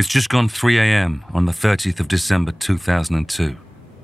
It's just gone 3 a.m. on the 30th of December 2002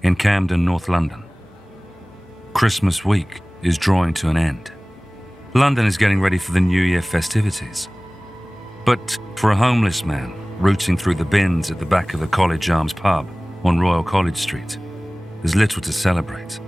in Camden, North London. Christmas week is drawing to an end. London is getting ready for the New Year festivities. But for a homeless man rooting through the bins at the back of the College Arms pub on Royal College Street, there's little to celebrate.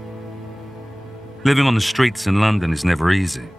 Living on the streets in London is never easy,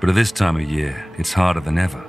but at this time of year, it's harder than ever.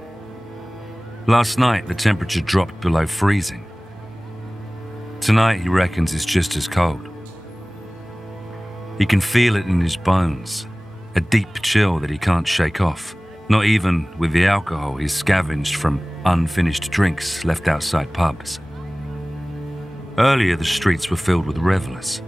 Last night, the temperature dropped below freezing. Tonight, he reckons it's just as cold. He can feel it in his bones, a deep chill that he can't shake off, not even with the alcohol he's scavenged from unfinished drinks left outside pubs. Earlier, the streets were filled with revelers.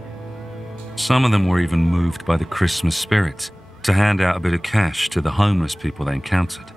Some of them were even moved by the Christmas spirit to hand out a bit of cash to the homeless people they encountered.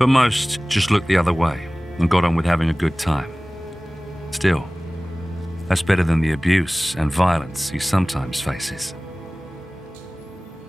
But most just looked the other way and got on with having a good time. Still, that's better than the abuse and violence he sometimes faces.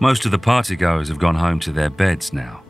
Most of the partygoers have gone home to their beds now.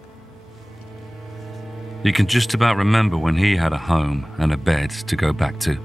You can just about remember when he had a home and a bed to go back to.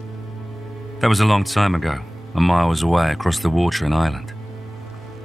That was a long time ago, and miles away across the water in Ireland.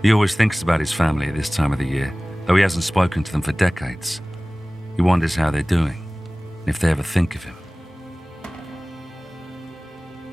He always thinks about his family at this time of the year, though he hasn't spoken to them for decades. He wonders how they're doing, and if they ever think of him.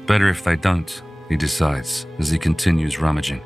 Better if they don't, he decides as he continues rummaging.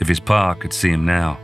If his pa could see him now,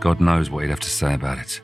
God knows what he'd have to say about it.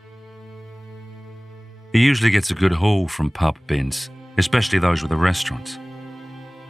He usually gets a good haul from pub bins, especially those with a restaurant.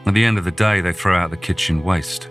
At the end of the day, they throw out the kitchen waste.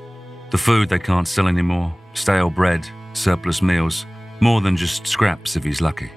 The food they can't sell anymore, stale bread, surplus meals, more than just scraps if he's lucky.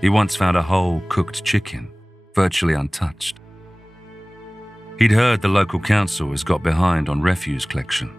He once found a whole cooked chicken, virtually untouched. He'd heard the local council has got behind on refuse collection.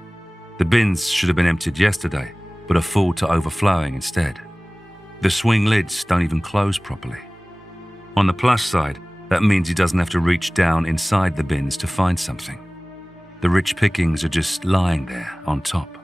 The bins should have been emptied yesterday, but are full to overflowing instead. The swing lids don't even close properly. On the plus side, that means he doesn't have to reach down inside the bins to find something. The rich pickings are just lying there on top.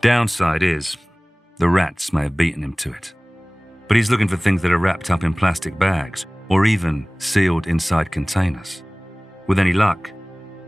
Downside is, the rats may have beaten him to it. But he's looking for things that are wrapped up in plastic bags or even sealed inside containers. With any luck,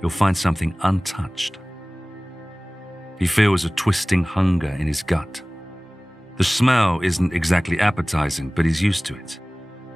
he'll find something untouched. He feels a twisting hunger in his gut. The smell isn't exactly appetizing, but he's used to it.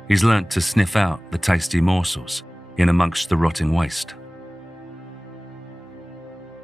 He's learnt to sniff out the tasty morsels in amongst the rotting waste.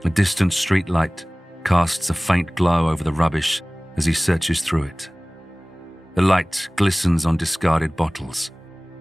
A distant street light casts a faint glow over the rubbish as he searches through it. The light glistens on discarded bottles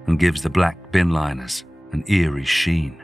and gives the black bin liners an eerie sheen.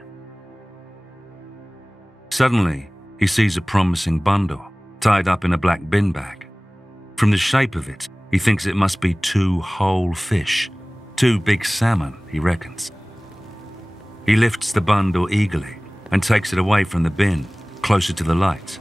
Suddenly, he sees a promising bundle tied up in a black bin bag. From the shape of it, he thinks it must be two whole fish, two big salmon, he reckons. He lifts the bundle eagerly and takes it away from the bin, closer to the light.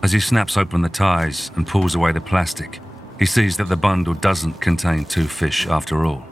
As he snaps open the ties and pulls away the plastic, he sees that the bundle doesn't contain two fish after all.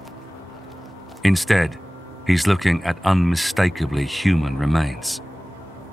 Instead, he's looking at unmistakably human remains.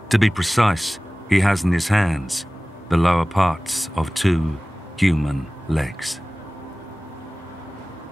To be precise, he has in his hands the lower parts of two human legs.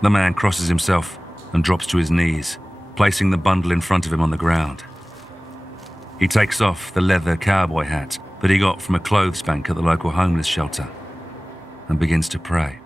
The man crosses himself and drops to his knees, placing the bundle in front of him on the ground. He takes off the leather cowboy hat that he got from a clothes bank at the local homeless shelter and begins to pray.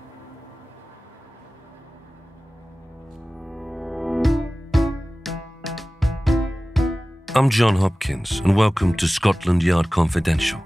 I'm John Hopkins, and welcome to Scotland Yard Confidential,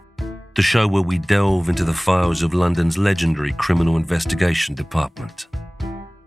the show where we delve into the files of London's legendary Criminal Investigation Department.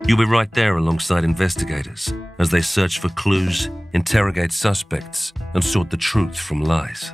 You'll be right there alongside investigators as they search for clues, interrogate suspects, and sort the truth from lies.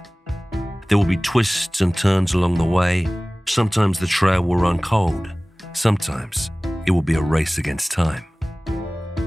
There will be twists and turns along the way. Sometimes the trail will run cold, sometimes it will be a race against time.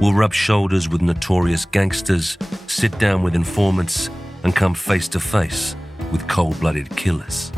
We'll rub shoulders with notorious gangsters, sit down with informants, and come face to face with cold blooded killers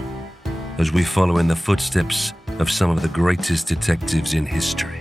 as we follow in the footsteps of some of the greatest detectives in history.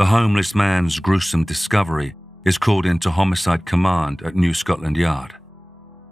the homeless man's gruesome discovery is called into Homicide Command at New Scotland Yard.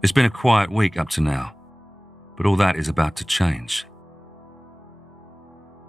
It's been a quiet week up to now, but all that is about to change.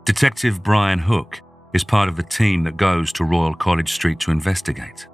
Detective Brian Hook is part of the team that goes to Royal College Street to investigate.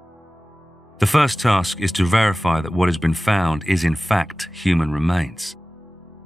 The first task is to verify that what has been found is in fact human remains.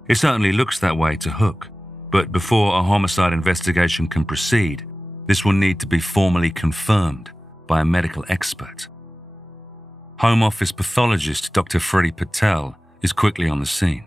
It certainly looks that way to Hook, but before a homicide investigation can proceed, this will need to be formally confirmed by a medical expert. Home Office pathologist Dr. Freddie Patel is quickly on the scene.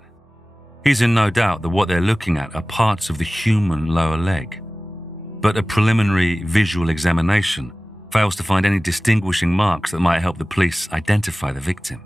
He's in no doubt that what they're looking at are parts of the human lower leg. But a preliminary visual examination fails to find any distinguishing marks that might help the police identify the victim.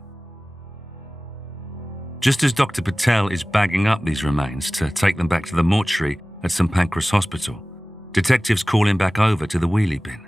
Just as Dr. Patel is bagging up these remains to take them back to the mortuary at St Pancras Hospital, Detectives call him back over to the wheelie bin.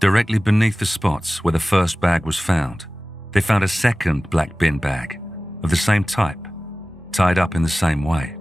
Directly beneath the spots where the first bag was found, they found a second black bin bag of the same type, tied up in the same way.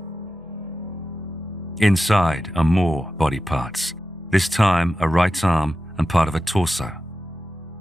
Inside are more body parts, this time a right arm and part of a torso.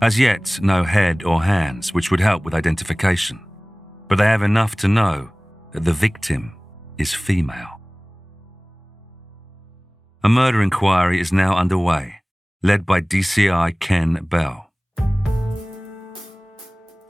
As yet, no head or hands, which would help with identification. But they have enough to know that the victim is female. A murder inquiry is now underway, led by DCI Ken Bell.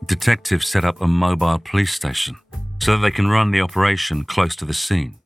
Detectives set up a mobile police station so that they can run the operation close to the scene.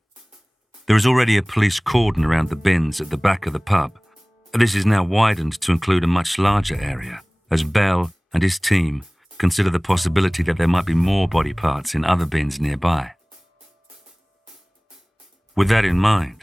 There is already a police cordon around the bins at the back of the pub. This is now widened to include a much larger area, as Bell and his team consider the possibility that there might be more body parts in other bins nearby. With that in mind,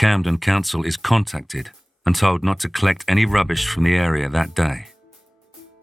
Camden Council is contacted and told not to collect any rubbish from the area that day.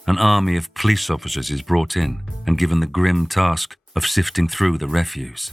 An army of police officers is brought in and given the grim task of sifting through the refuse.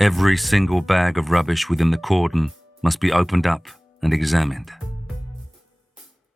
Every single bag of rubbish within the cordon must be opened up and examined.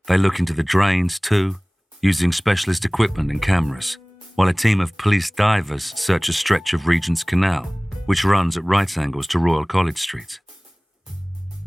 They look into the drains too, using specialist equipment and cameras, while a team of police divers search a stretch of Regent's Canal, which runs at right angles to Royal College Street.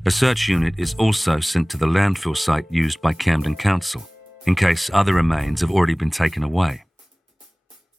A search unit is also sent to the landfill site used by Camden Council in case other remains have already been taken away.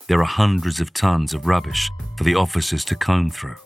There are hundreds of tons of rubbish for the officers to comb through.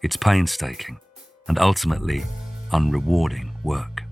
It's painstaking and ultimately unrewarding work.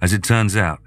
As it turns out,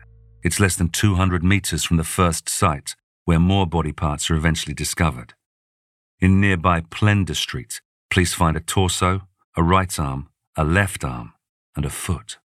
it's less than 200 meters from the first site where more body parts are eventually discovered. In nearby Plender Street, police find a torso, a right arm, a left arm, and a foot.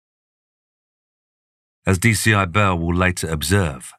As DCI Bell will later observe,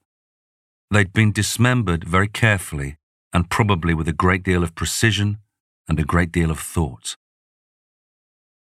they'd been dismembered very carefully and probably with a great deal of precision and a great deal of thought.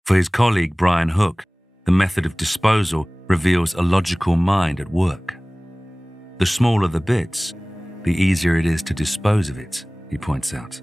For his colleague Brian Hook, the method of disposal reveals a logical mind at work. The smaller the bits, the easier it is to dispose of it, he points out.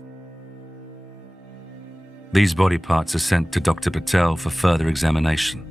These body parts are sent to Dr. Patel for further examination.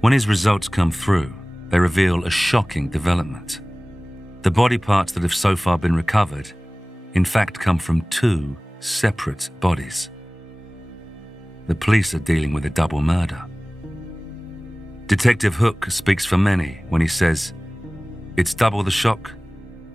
When his results come through, they reveal a shocking development. the body parts that have so far been recovered, in fact, come from two separate bodies. The police are dealing with a double murder. Detective Hook speaks for many when he says, It's double the shock.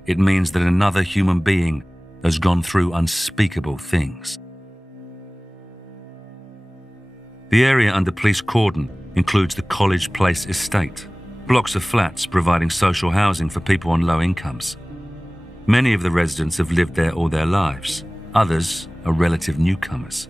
It means that another human being has gone through unspeakable things. The area under police cordon includes the College Place estate, blocks of flats providing social housing for people on low incomes. Many of the residents have lived there all their lives, others are relative newcomers.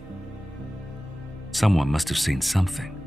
Someone must have seen something.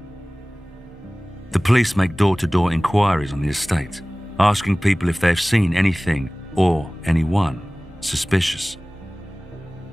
The police make door to door inquiries on the estate, asking people if they've seen anything or anyone suspicious.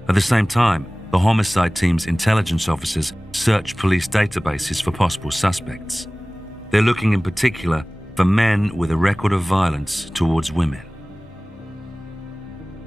At the same time, the homicide team's intelligence officers search police databases for possible suspects. They're looking in particular for men with a record of violence towards women.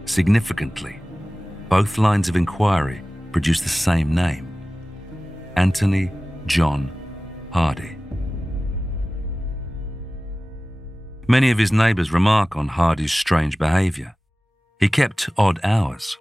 Significantly, both lines of inquiry produce the same name Anthony John Hardy. Many of his neighbours remark on Hardy's strange behaviour. He kept odd hours.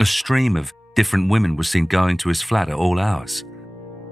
A stream of different women were seen going to his flat at all hours.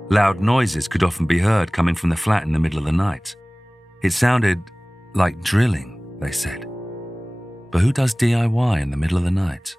Loud noises could often be heard coming from the flat in the middle of the night. It sounded like drilling, they said. But who does DIY in the middle of the night?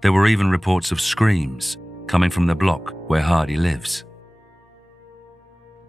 There were even reports of screams coming from the block where Hardy lives.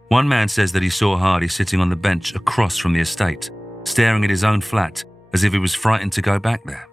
One man says that he saw Hardy sitting on the bench across from the estate, staring at his own flat as if he was frightened to go back there.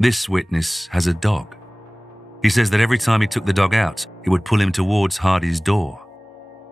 This witness has a dog. He says that every time he took the dog out, it would pull him towards Hardy's door.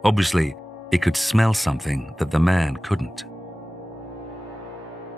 Obviously, he could smell something that the man couldn't.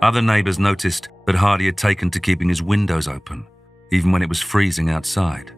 Other neighbours noticed that Hardy had taken to keeping his windows open, even when it was freezing outside,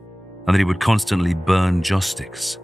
and that he would constantly burn joss sticks.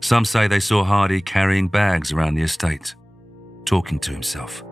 Some say they saw Hardy carrying bags around the estate, talking to himself.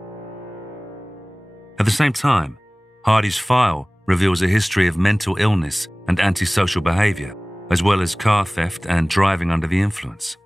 At the same time, Hardy's file reveals a history of mental illness and antisocial behaviour, as well as car theft and driving under the influence.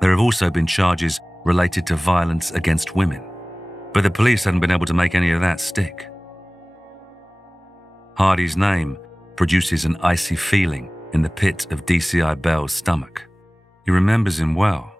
There have also been charges related to violence against women, but the police hadn't been able to make any of that stick. Hardy's name produces an icy feeling in the pit of DCI Bell's stomach. He remembers him well.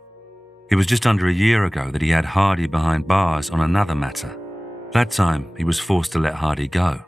It was just under a year ago that he had Hardy behind bars on another matter. That time, he was forced to let Hardy go.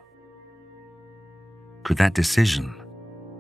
Could that decision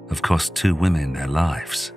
have cost two women their lives?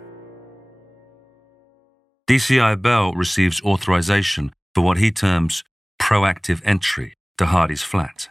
DCI Bell receives authorization for what he terms proactive entry to Hardy's flat.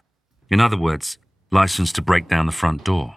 In other words, license to break down the front door.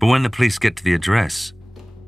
But when the police get to the address,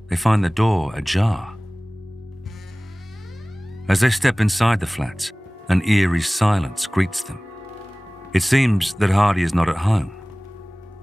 they find the door ajar. As they step inside the flat, an eerie silence greets them. It seems that Hardy is not at home.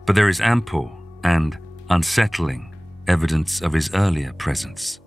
But there is ample and unsettling evidence of his earlier presence.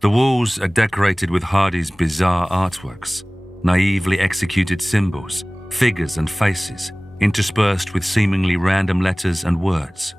The walls are decorated with Hardy's bizarre artworks, naively executed symbols, figures, and faces, interspersed with seemingly random letters and words.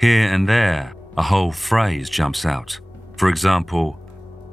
Here and there, a whole phrase jumps out. For example,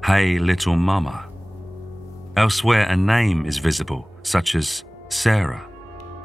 Hey little mama. Elsewhere, a name is visible, such as Sarah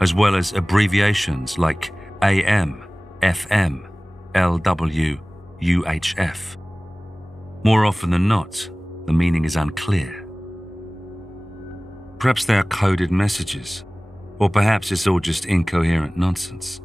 as well as abbreviations like AM, FM, LW, UHF. More often than not, the meaning is unclear. Perhaps they are coded messages, or perhaps it's all just incoherent nonsense.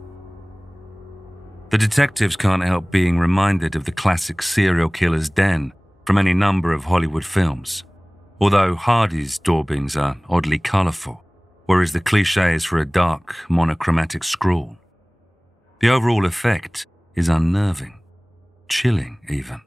The detectives can't help being reminded of the classic serial killer's den from any number of Hollywood films, although Hardy's daubings are oddly colourful whereas the cliche is for a dark, monochromatic scrawl. The overall effect is unnerving, chilling even.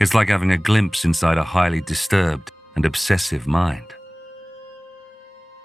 It's like having a glimpse inside a highly disturbed and obsessive mind.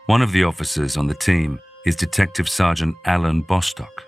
One of the officers on the team is Detective Sergeant Alan Bostock.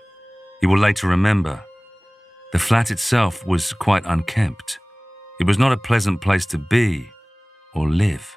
He will later remember the flat itself was quite unkempt. It was not a pleasant place to be or live.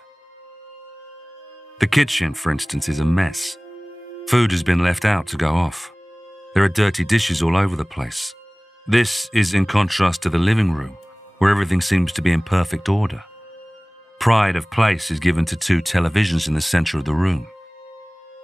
The kitchen, for instance, is a mess. Food has been left out to go off. There are dirty dishes all over the place. This is in contrast to the living room, where everything seems to be in perfect order. Pride of place is given to two televisions in the center of the room,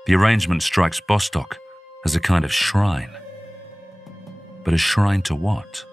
The arrangement strikes Bostock as a kind of shrine. But a shrine to what?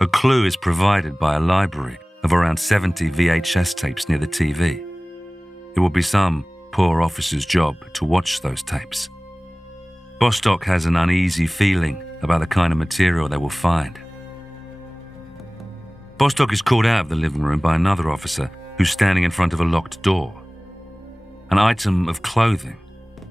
A clue is provided by a library of around 70 VHS tapes near the TV. It will be some poor officer's job to watch those tapes. Bostock has an uneasy feeling about the kind of material they will find. Bostock is called out of the living room by another officer who's standing in front of a locked door. An item of clothing,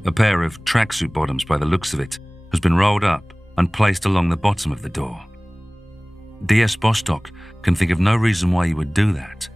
a pair of tracksuit bottoms by the looks of it, has been rolled up and placed along the bottom of the door. D.S. Bostock can think of no reason why he would do that,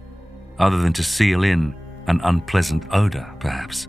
other than to seal in an unpleasant odour, perhaps.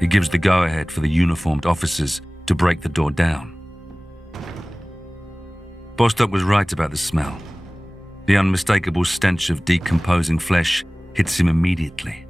He gives the go ahead for the uniformed officers to break the door down. Bostock was right about the smell. The unmistakable stench of decomposing flesh hits him immediately.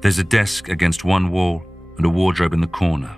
There's a desk against one wall and a wardrobe in the corner.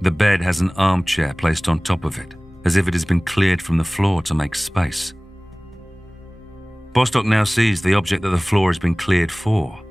The bed has an armchair placed on top of it, as if it has been cleared from the floor to make space. Bostock now sees the object that the floor has been cleared for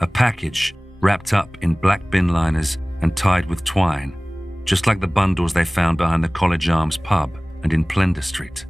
a package wrapped up in black bin liners and tied with twine, just like the bundles they found behind the College Arms pub and in Plender Street.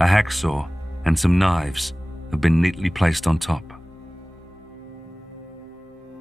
A hacksaw and some knives have been neatly placed on top.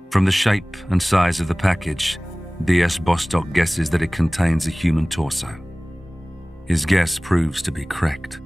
From the shape and size of the package, D.S. Bostock guesses that it contains a human torso. His guess proves to be correct.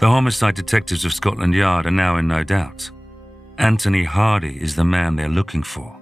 The homicide detectives of Scotland Yard are now in no doubt. Anthony Hardy is the man they're looking for.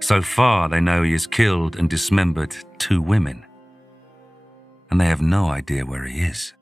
So far, they know he has killed and dismembered two women and they have no idea where he is.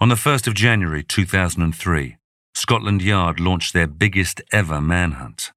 On the 1st of January 2003, Scotland Yard launched their biggest ever manhunt.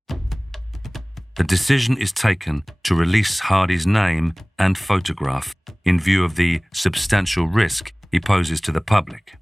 The decision is taken to release Hardy's name and photograph in view of the substantial risk he poses to the public.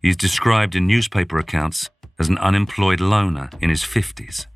He is described in newspaper accounts as an unemployed loner in his 50s.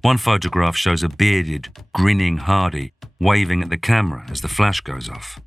One photograph shows a bearded, grinning Hardy waving at the camera as the flash goes off.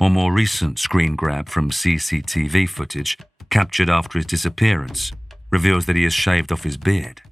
Or more recent screen grab from CCTV footage captured after his disappearance reveals that he has shaved off his beard.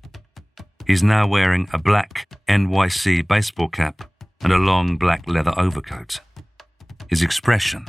He's now wearing a black NYC baseball cap and a long black leather overcoat. His expression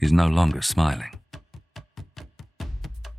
is no longer smiling.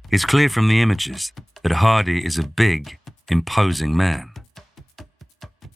It's clear from the images that Hardy is a big, imposing man.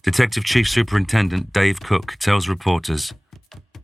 Detective Chief Superintendent Dave Cook tells reporters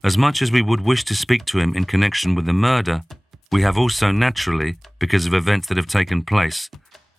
As much as we would wish to speak to him in connection with the murder, we have also naturally, because of events that have taken place,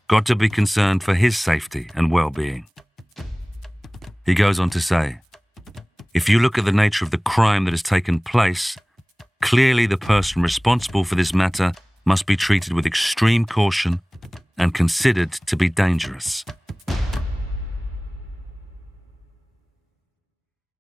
got to be concerned for his safety and well being. He goes on to say If you look at the nature of the crime that has taken place, clearly the person responsible for this matter must be treated with extreme caution and considered to be dangerous.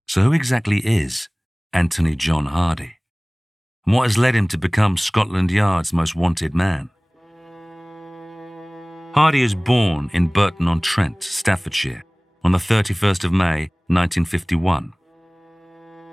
So, who exactly is Anthony John Hardy? And what has led him to become Scotland Yard's most wanted man? Hardy is born in Burton on Trent, Staffordshire, on the 31st of May 1951.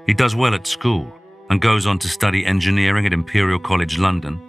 He does well at school and goes on to study engineering at Imperial College London,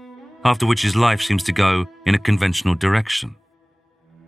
after which his life seems to go in a conventional direction.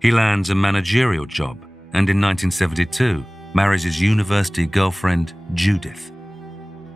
He lands a managerial job and in 1972 marries his university girlfriend, Judith.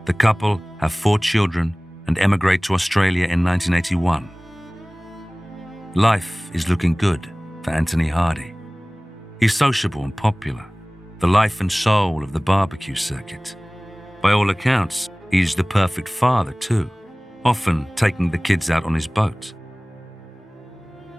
The couple have four children and emigrate to Australia in 1981. Life is looking good for Anthony Hardy. He's sociable and popular, the life and soul of the barbecue circuit. By all accounts, he's the perfect father, too, often taking the kids out on his boat.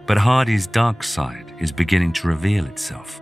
But Hardy's dark side is beginning to reveal itself.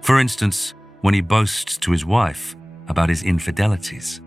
For instance, when he boasts to his wife about his infidelities.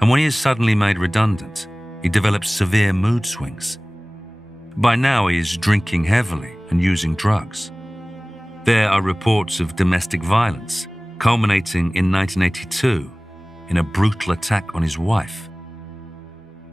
And when he is suddenly made redundant, he develops severe mood swings. By now, he is drinking heavily and using drugs. There are reports of domestic violence, culminating in 1982 in a brutal attack on his wife.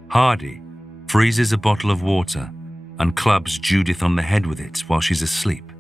Hardy freezes a bottle of water and clubs Judith on the head with it while she's asleep.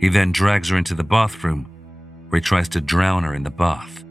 He then drags her into the bathroom where he tries to drown her in the bath.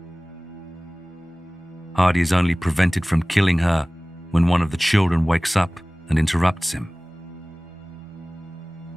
Hardy is only prevented from killing her when one of the children wakes up and interrupts him.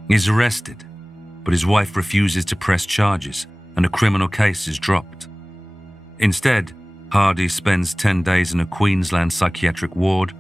He's arrested, but his wife refuses to press charges and a criminal case is dropped. Instead, Hardy spends 10 days in a Queensland psychiatric ward,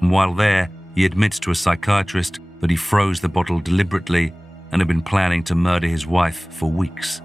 and while there, he admits to a psychiatrist that he froze the bottle deliberately and had been planning to murder his wife for weeks.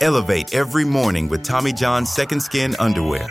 Elevate every morning with Tommy John's Second Skin Underwear.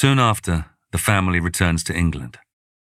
Soon after, the family returns to England,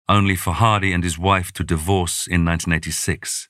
only for Hardy and his wife to divorce in 1986.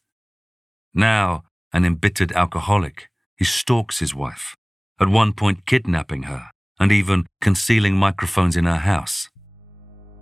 Now, an embittered alcoholic, he stalks his wife, at one point kidnapping her and even concealing microphones in her house.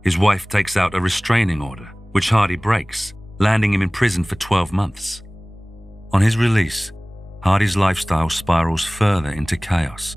His wife takes out a restraining order, which Hardy breaks, landing him in prison for 12 months. On his release, Hardy's lifestyle spirals further into chaos.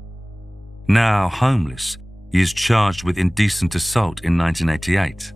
Now homeless, he is charged with indecent assault in 1988.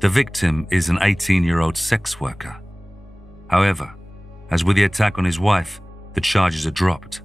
The victim is an 18 year old sex worker. However, as with the attack on his wife, the charges are dropped.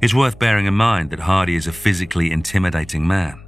It's worth bearing in mind that Hardy is a physically intimidating man.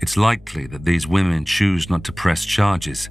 It's likely that these women choose not to press charges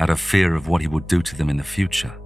out of fear of what he would do to them in the future.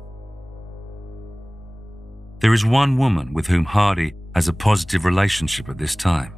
There is one woman with whom Hardy has a positive relationship at this time.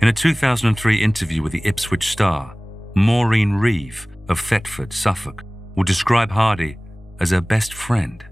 In a 2003 interview with the Ipswich Star, Maureen Reeve of Thetford, Suffolk, will describe Hardy as her best friend.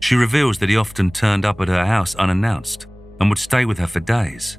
She reveals that he often turned up at her house unannounced and would stay with her for days.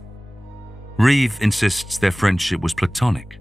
Reeve insists their friendship was platonic,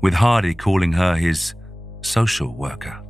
with Hardy calling her his social worker.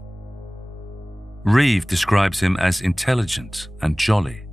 Reeve describes him as intelligent and jolly,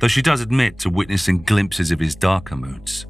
though she does admit to witnessing glimpses of his darker moods.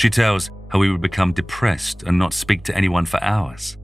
She tells how he would become depressed and not speak to anyone for hours.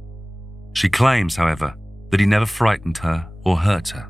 She claims, however, that he never frightened her or hurt her.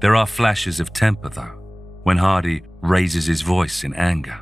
There are flashes of temper, though, when Hardy raises his voice in anger.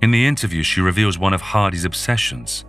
In the interview, she reveals one of Hardy's obsessions.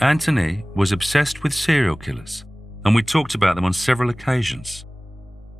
Anthony was obsessed with serial killers, and we talked about them on several occasions.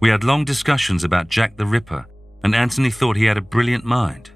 We had long discussions about Jack the Ripper, and Anthony thought he had a brilliant mind.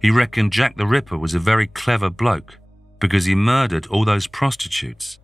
He reckoned Jack the Ripper was a very clever bloke because he murdered all those prostitutes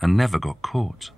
and never got caught.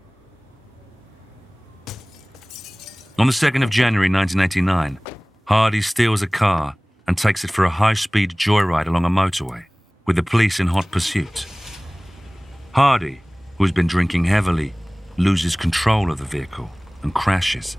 On the 2nd of January 1989, Hardy steals a car and takes it for a high speed joyride along a motorway, with the police in hot pursuit. Hardy, who has been drinking heavily, loses control of the vehicle and crashes.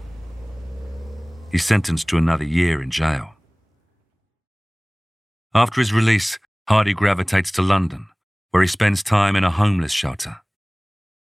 He's sentenced to another year in jail. After his release, Hardy gravitates to London, where he spends time in a homeless shelter.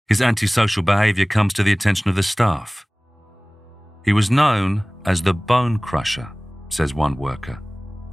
His antisocial behaviour comes to the attention of the staff. He was known as the Bone Crusher, says one worker.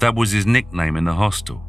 That was his nickname in the hostel.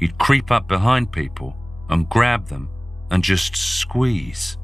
He'd creep up behind people and grab them and just squeeze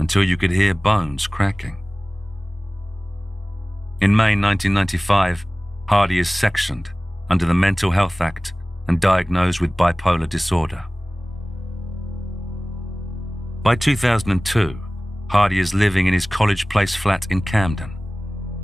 until you could hear bones cracking. In May 1995, Hardy is sectioned under the Mental Health Act and diagnosed with bipolar disorder. By 2002, Hardy is living in his College Place flat in Camden.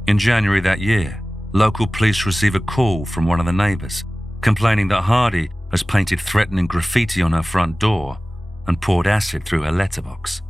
In January that year, local police receive a call from one of the neighbours complaining that Hardy has painted threatening graffiti on her front door and poured acid through her letterbox.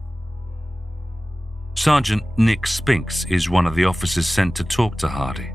Sergeant Nick Spinks is one of the officers sent to talk to Hardy.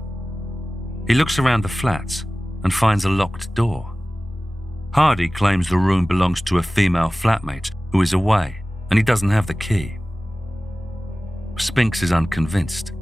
He looks around the flat and finds a locked door. Hardy claims the room belongs to a female flatmate who is away and he doesn't have the key. Spinks is unconvinced.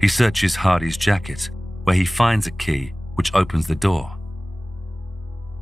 He searches Hardy's jacket, where he finds a key which opens the door.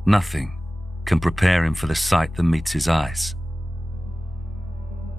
Nothing can prepare him for the sight that meets his eyes.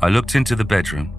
I looked into the bedroom,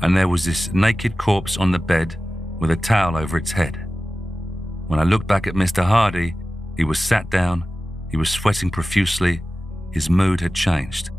and there was this naked corpse on the bed with a towel over its head. When I looked back at Mr. Hardy, he was sat down, he was sweating profusely, his mood had changed.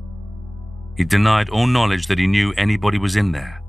He denied all knowledge that he knew anybody was in there.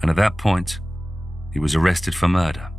And at that point, he was arrested for murder.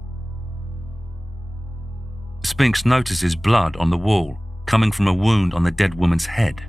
Spinks notices blood on the wall coming from a wound on the dead woman's head.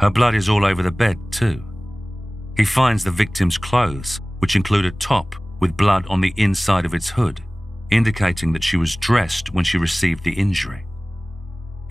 Her blood is all over the bed, too. He finds the victim's clothes, which include a top with blood on the inside of its hood, indicating that she was dressed when she received the injury.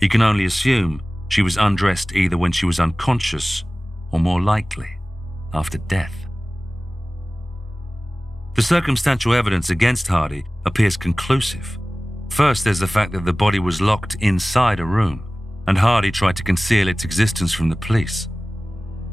He can only assume she was undressed either when she was unconscious or more likely, after death. The circumstantial evidence against Hardy appears conclusive. First, there's the fact that the body was locked inside a room, and Hardy tried to conceal its existence from the police.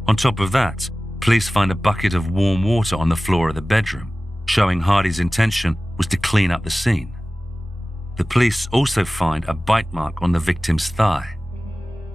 On top of that, police find a bucket of warm water on the floor of the bedroom, showing Hardy's intention was to clean up the scene. The police also find a bite mark on the victim's thigh.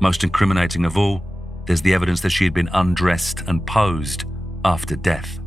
Most incriminating of all, there's the evidence that she had been undressed and posed after death.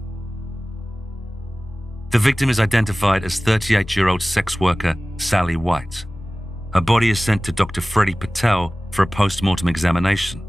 The victim is identified as 38 year old sex worker Sally White. Her body is sent to Dr. Freddie Patel for a post mortem examination,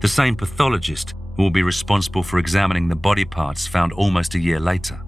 the same pathologist who will be responsible for examining the body parts found almost a year later.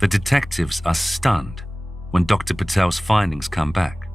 The detectives are stunned when Dr. Patel's findings come back.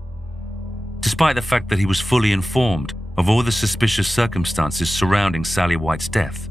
Despite the fact that he was fully informed of all the suspicious circumstances surrounding Sally White's death,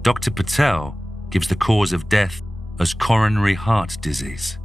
Dr. Patel gives the cause of death as coronary heart disease.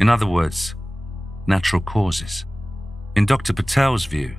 In other words, natural causes. In Dr. Patel's view,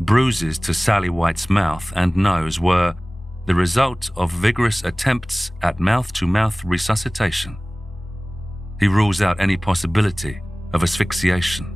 bruises to Sally White's mouth and nose were the result of vigorous attempts at mouth to mouth resuscitation. He rules out any possibility of asphyxiation.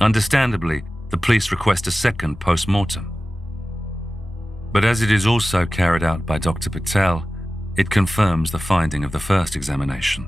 Understandably, the police request a second post mortem. But as it is also carried out by Dr. Patel, it confirms the finding of the first examination.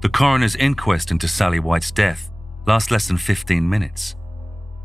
The coroner's inquest into Sally White's death lasts less than 15 minutes.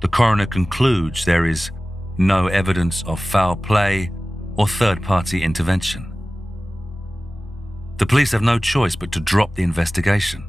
The coroner concludes there is no evidence of foul play or third party intervention. The police have no choice but to drop the investigation,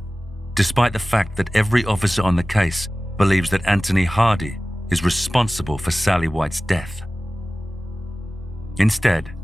despite the fact that every officer on the case believes that Anthony Hardy is responsible for Sally White's death. Instead,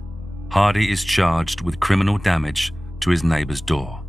Hardy is charged with criminal damage to his neighbor's door.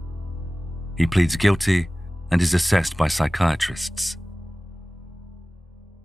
He pleads guilty and is assessed by psychiatrists.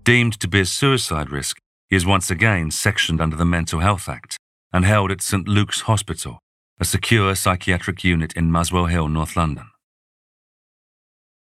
Deemed to be a suicide risk, he is once again sectioned under the Mental Health Act and held at St Luke's Hospital, a secure psychiatric unit in Muswell Hill, North London.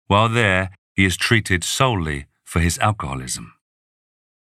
While there, he is treated solely for his alcoholism.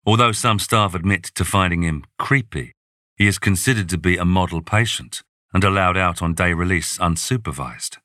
Although some staff admit to finding him creepy, he is considered to be a model patient and allowed out on day release unsupervised.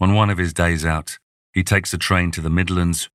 On one of his days out, he takes a train to the Midlands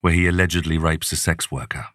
where he allegedly rapes a sex worker.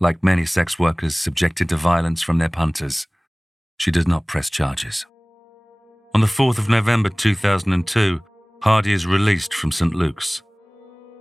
Like many sex workers subjected to violence from their punters, she does not press charges. On the 4th of November 2002, Hardy is released from St. Luke's.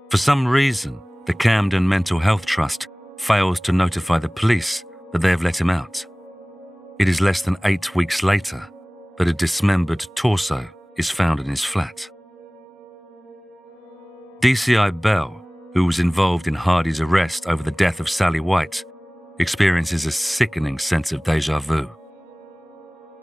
For some reason, the Camden Mental Health Trust fails to notify the police that they have let him out. It is less than eight weeks later that a dismembered torso is found in his flat. DCI Bell, who was involved in Hardy's arrest over the death of Sally White, experiences a sickening sense of deja vu.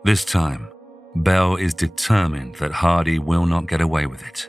This time, Bell is determined that Hardy will not get away with it.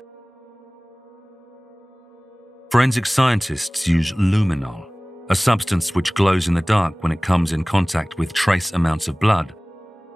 Forensic scientists use luminol, a substance which glows in the dark when it comes in contact with trace amounts of blood,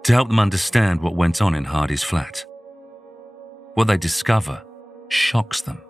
to help them understand what went on in Hardy's flat. What they discover shocks them.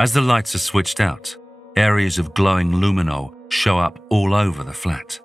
As the lights are switched out, areas of glowing luminol show up all over the flat.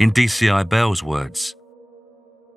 In DCI Bell's words,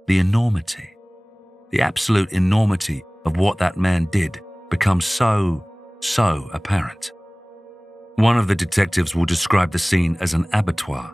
the enormity, the absolute enormity of what that man did becomes so, so apparent. One of the detectives will describe the scene as an abattoir.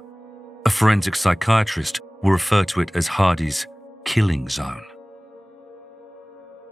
A forensic psychiatrist will refer to it as Hardy's killing zone.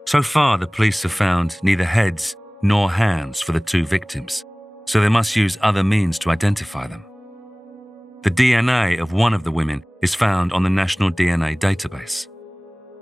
So far, the police have found neither heads nor hands for the two victims, so they must use other means to identify them. The DNA of one of the women is found on the National DNA Database.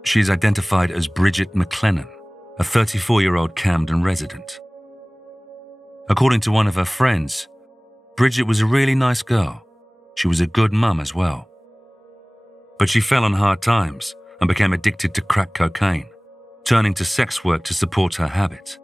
She is identified as Bridget McLennan, a 34 year old Camden resident. According to one of her friends, Bridget was a really nice girl. She was a good mum as well. But she fell on hard times and became addicted to crack cocaine, turning to sex work to support her habit.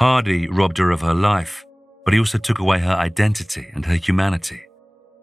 Hardy robbed her of her life, but he also took away her identity and her humanity,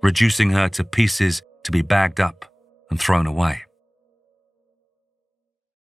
reducing her to pieces to be bagged up and thrown away.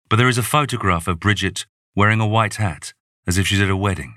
But there is a photograph of Bridget wearing a white hat as if she's at a wedding.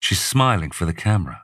She's smiling for the camera.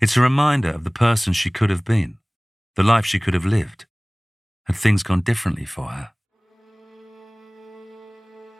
It's a reminder of the person she could have been, the life she could have lived, had things gone differently for her.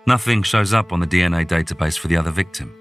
Nothing shows up on the DNA database for the other victim.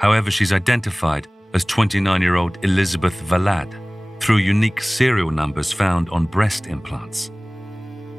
However, she's identified as 29 year old Elizabeth Valad through unique serial numbers found on breast implants.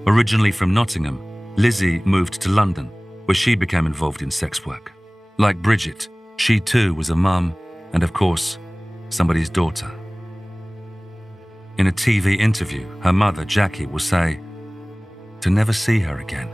Originally from Nottingham, Lizzie moved to London, where she became involved in sex work. Like Bridget, she too was a mum and, of course, somebody's daughter. In a TV interview, her mother, Jackie, will say, To never see her again,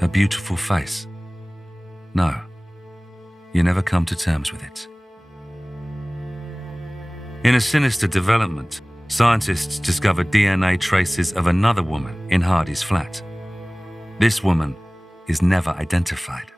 her beautiful face. No, you never come to terms with it. In a sinister development, scientists discover DNA traces of another woman in Hardy's flat. This woman is never identified.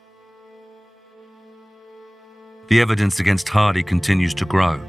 The evidence against Hardy continues to grow.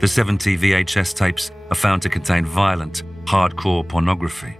The 70 VHS tapes are found to contain violent, hardcore pornography.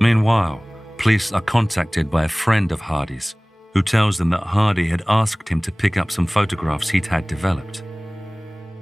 Meanwhile, police are contacted by a friend of Hardy's who tells them that Hardy had asked him to pick up some photographs he'd had developed.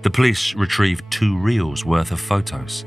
The police retrieve two reels worth of photos.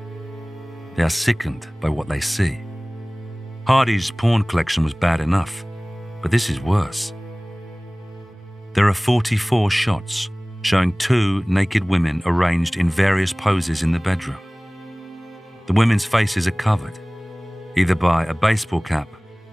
They are sickened by what they see. Hardy's porn collection was bad enough, but this is worse. There are 44 shots showing two naked women arranged in various poses in the bedroom. The women's faces are covered, either by a baseball cap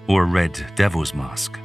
or a red devil's mask.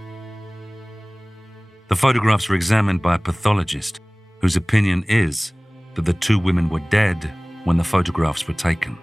The photographs were examined by a pathologist whose opinion is that the two women were dead when the photographs were taken.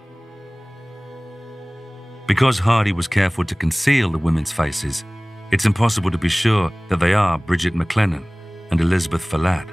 Because Hardy was careful to conceal the women's faces, it's impossible to be sure that they are Bridget McLennan and Elizabeth Valad.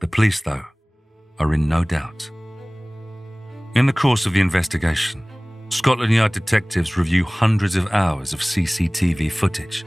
The police, though, are in no doubt. In the course of the investigation, Scotland Yard detectives review hundreds of hours of CCTV footage.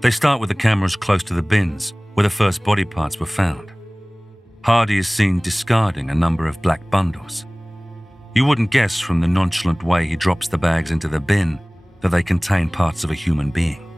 They start with the cameras close to the bins where the first body parts were found. Hardy is seen discarding a number of black bundles. You wouldn't guess from the nonchalant way he drops the bags into the bin that they contain parts of a human being.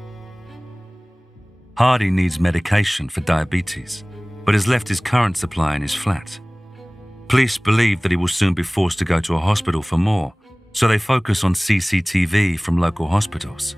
Hardy needs medication for diabetes, but has left his current supply in his flat. Police believe that he will soon be forced to go to a hospital for more, so they focus on CCTV from local hospitals.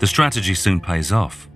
The strategy soon pays off.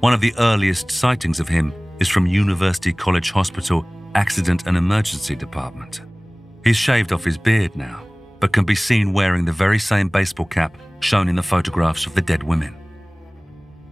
One of the earliest sightings of him is from University College Hospital Accident and Emergency Department. He's shaved off his beard now, but can be seen wearing the very same baseball cap shown in the photographs of the dead women.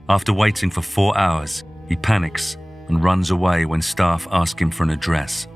After waiting for four hours, he panics and runs away when staff ask him for an address.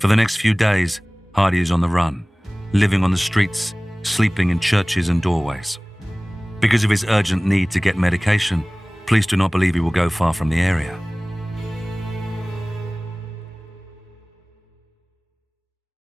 For the next few days, Hardy is on the run, living on the streets, sleeping in churches and doorways. Because of his urgent need to get medication, police do not believe he will go far from the area.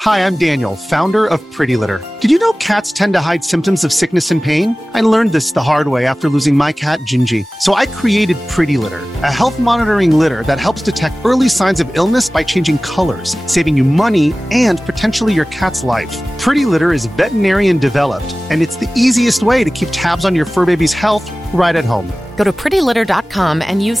Hi, I'm Daniel, founder of Pretty Litter. Did you know cats tend to hide symptoms of sickness and pain? I learned this the hard way after losing my cat, Gingy. So I created Pretty Litter, a health monitoring litter that helps detect early signs of illness by changing colors, saving you money and potentially your cat's life. Pretty Litter is veterinarian developed, and it's the easiest way to keep tabs on your fur baby's health right at home. Go to prettylitter.com and use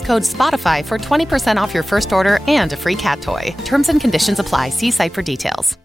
code SPOTIFY for 20% off your first order and a free cat toy. Terms and conditions apply. See site for details.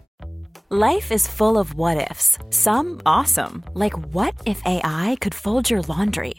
Life is full of what ifs. Some awesome, like what if AI could fold your laundry?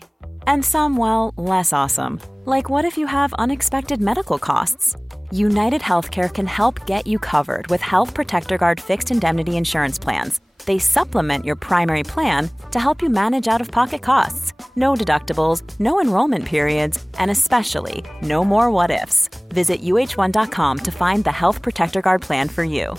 And some, well, less awesome. Like what if you have unexpected medical costs? United Healthcare can help get you covered with Health Protector Guard fixed indemnity insurance plans. They supplement your primary plan to help you manage out of pocket costs. No deductibles, no enrollment periods, and especially no more what ifs. Visit uhone.com to find the Health Protector Guard plan for you.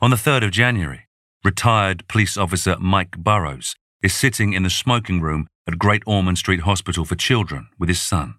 On the 3rd of January, retired police officer Mike Burrows is sitting in the smoking room at Great Ormond Street Hospital for Children with his son.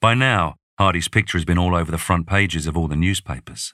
By now, Hardy's picture has been all over the front pages of all the newspapers.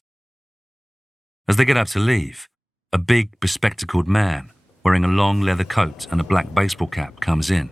As they get up to leave, a big, bespectacled man wearing a long leather coat and a black baseball cap comes in.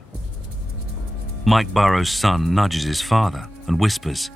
Mike Burrows' son nudges his father and whispers,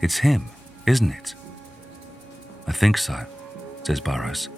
It's him, isn't it? I think so, says Burrows.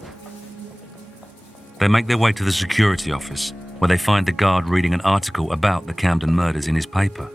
They make their way to the security office, where they find the guard reading an article about the Camden murders in his paper.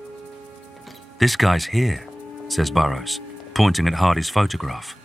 This guy's here, says Burrows, pointing at Hardy's photograph.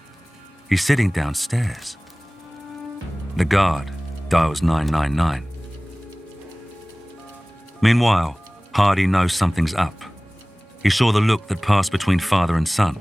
He's sitting downstairs. The guard dials 999. Meanwhile, Hardy knows something's up. He saw the look that passed between father and son.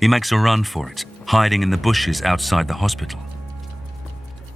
He makes a run for it, hiding in the bushes outside the hospital.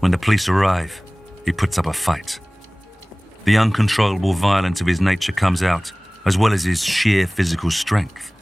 When the police arrive, he puts up a fight. The uncontrollable violence of his nature comes out, as well as his sheer physical strength.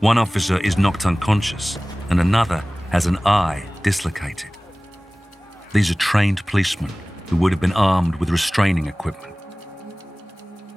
One officer is knocked unconscious, and another has an eye dislocated. These are trained policemen who would have been armed with restraining equipment.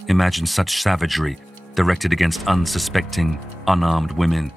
Imagine such savagery directed against unsuspecting, unarmed women,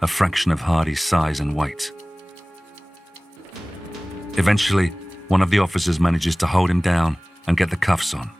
a fraction of Hardy's size and weight. Eventually, one of the officers manages to hold him down and get the cuffs on.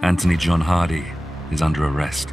Anthony John Hardy is under arrest.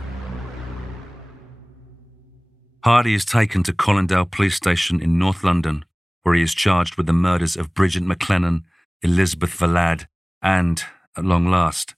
Hardy is taken to Colindale Police Station in North London, where he is charged with the murders of Bridget McLennan, Elizabeth Valad, and, at long last,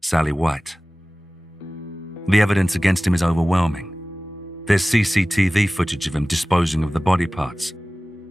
Sally White. The evidence against him is overwhelming. There's CCTV footage of him disposing of the body parts,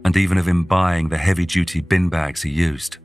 and even of him buying the heavy duty bin bags he used.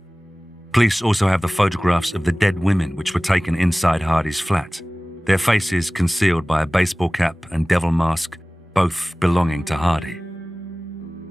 Police also have the photographs of the dead women which were taken inside Hardy's flat, their faces concealed by a baseball cap and devil mask, both belonging to Hardy.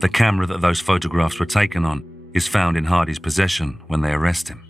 The camera that those photographs were taken on is found in Hardy's possession when they arrest him.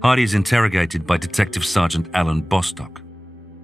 Hardy is interrogated by Detective Sergeant Alan Bostock.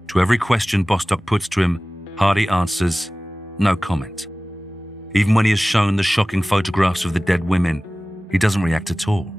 To every question Bostock puts to him, Hardy answers, no comment. Even when he is shown the shocking photographs of the dead women, he doesn't react at all.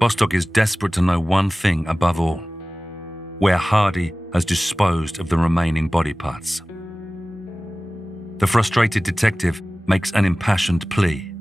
Bostock is desperate to know one thing above all where Hardy has disposed of the remaining body parts. The frustrated detective makes an impassioned plea.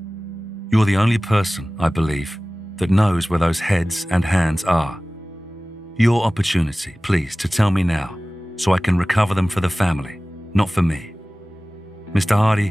You're the only person, I believe, that knows where those heads and hands are. Your opportunity, please, to tell me now, so I can recover them for the family, not for me. Mr. Hardy,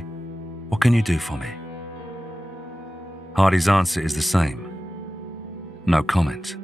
what can you do for me? Hardy's answer is the same. No comment.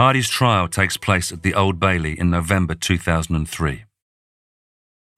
Hardy's trial takes place at the Old Bailey in November 2003.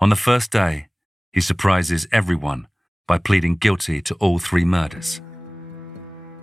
On the first day, he surprises everyone by pleading guilty to all three murders.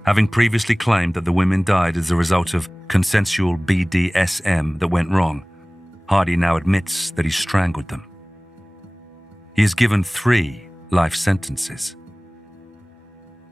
Having previously claimed that the women died as a result of consensual BDSM that went wrong, Hardy now admits that he strangled them. He is given three life sentences.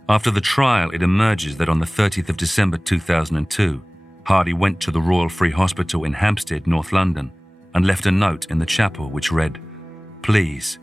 After the trial, it emerges that on the 30th of December 2002, Hardy went to the Royal Free Hospital in Hampstead, North London, and left a note in the chapel which read, Please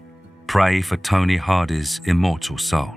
pray for Tony Hardy's immortal soul.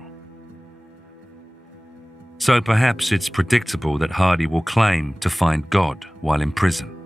So perhaps it's predictable that Hardy will claim to find God while in prison.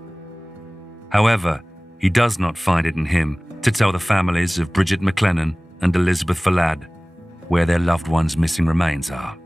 However, he does not find it in him to tell the families of Bridget McLennan and Elizabeth Valad where their loved ones' missing remains are.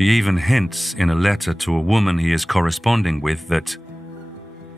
He even hints in a letter to a woman he is corresponding with that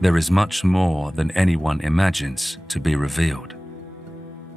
there is much more than anyone imagines to be revealed,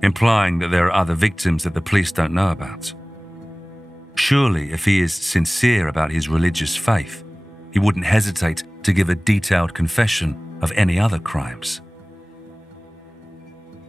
implying that there are other victims that the police don't know about. Surely, if he is sincere about his religious faith, he wouldn't hesitate to give a detailed confession of any other crimes.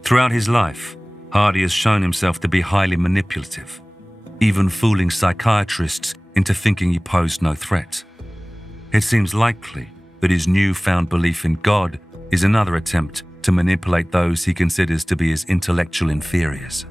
Throughout his life, Hardy has shown himself to be highly manipulative, even fooling psychiatrists into thinking he posed no threat. It seems likely that his newfound belief in God is another attempt to manipulate those he considers to be his intellectual inferiors.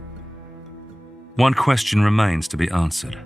One question remains to be answered.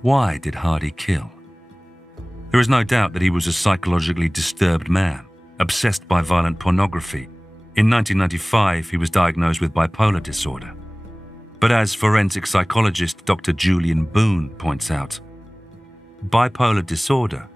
Why did Hardy kill? There is no doubt that he was a psychologically disturbed man, obsessed by violent pornography. In 1995, he was diagnosed with bipolar disorder. But as forensic psychologist Dr. Julian Boon points out, bipolar disorder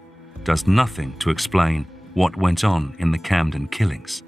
does nothing to explain what went on in the Camden killings.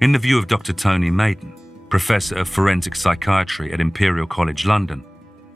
In the view of Dr. Tony Maden, professor of forensic psychiatry at Imperial College London,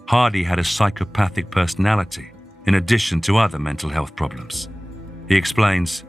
Hardy had a psychopathic personality in addition to other mental health problems. He explains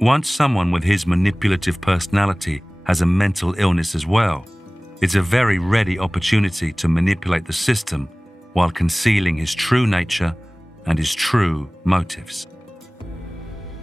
Once someone with his manipulative personality has a mental illness as well, it's a very ready opportunity to manipulate the system while concealing his true nature and his true motives.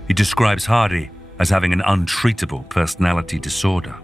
He describes Hardy as having an untreatable personality disorder.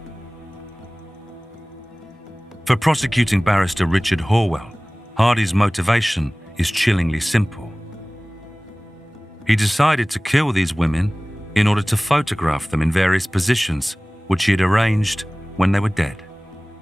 For prosecuting barrister Richard Horwell, Hardy's motivation is chillingly simple. He decided to kill these women in order to photograph them in various positions which he had arranged when they were dead,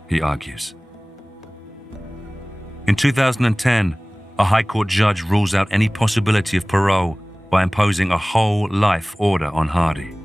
he argues. In 2010, a High Court judge rules out any possibility of parole by imposing a whole life order on Hardy.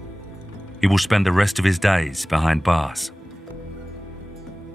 He will spend the rest of his days behind bars.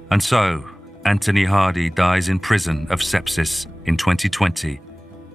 And so, Anthony Hardy dies in prison of sepsis in 2020,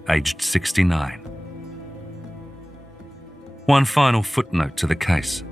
aged 69. One final footnote to the case.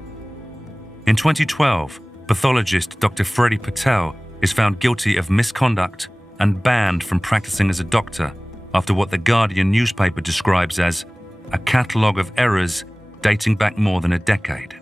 In 2012, pathologist Dr. Freddy Patel is found guilty of misconduct and banned from practicing as a doctor after what the Guardian newspaper describes as a catalogue of errors dating back more than a decade.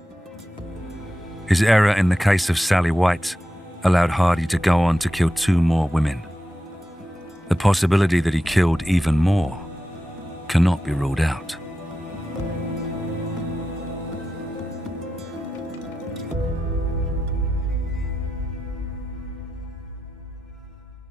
His error in the case of Sally White allowed Hardy to go on to kill two more women. The possibility that he killed even more cannot be ruled out.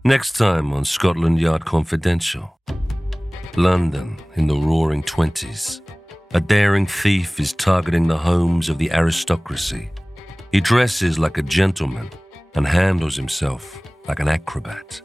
Next time on Scotland Yard Confidential. London in the roaring 20s. A daring thief is targeting the homes of the aristocracy. He dresses like a gentleman and handles himself like an acrobat.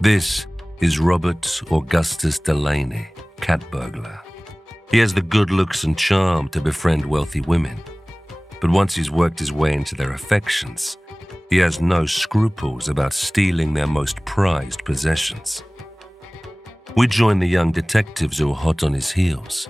This is Robert Augustus Delaney, cat burglar. He has the good looks and charm to befriend wealthy women. But once he's worked his way into their affections, he has no scruples about stealing their most prized possessions. We join the young detectives who are hot on his heels.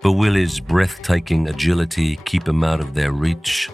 But will his breathtaking agility keep him out of their reach?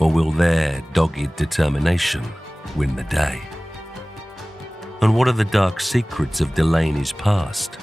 Or will their dogged determination win the day? And what are the dark secrets of Delaney's past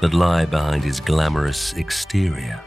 that lie behind his glamorous exterior?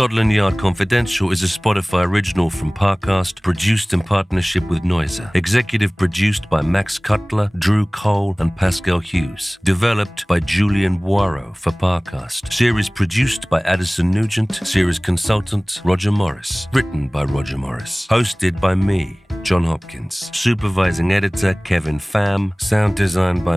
Scotland Yard Confidential is a Spotify original from Parcast, produced in partnership with Noiser. Executive produced by Max Cutler, Drew Cole, and Pascal Hughes. Developed by Julian Boiro for Parcast. Series produced by Addison Nugent. Series consultant Roger Morris. Written by Roger Morris. Hosted by me, John Hopkins. Supervising editor Kevin Pham. Sound design by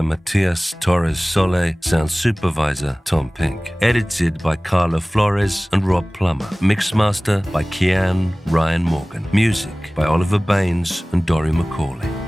Matias Torres Sole. Sound supervisor Tom Pink. Edited by Carla Flores and Rob Plummer. Mixmaster by Kian Ryan Morgan. Music by Oliver Baines and Dory McCauley.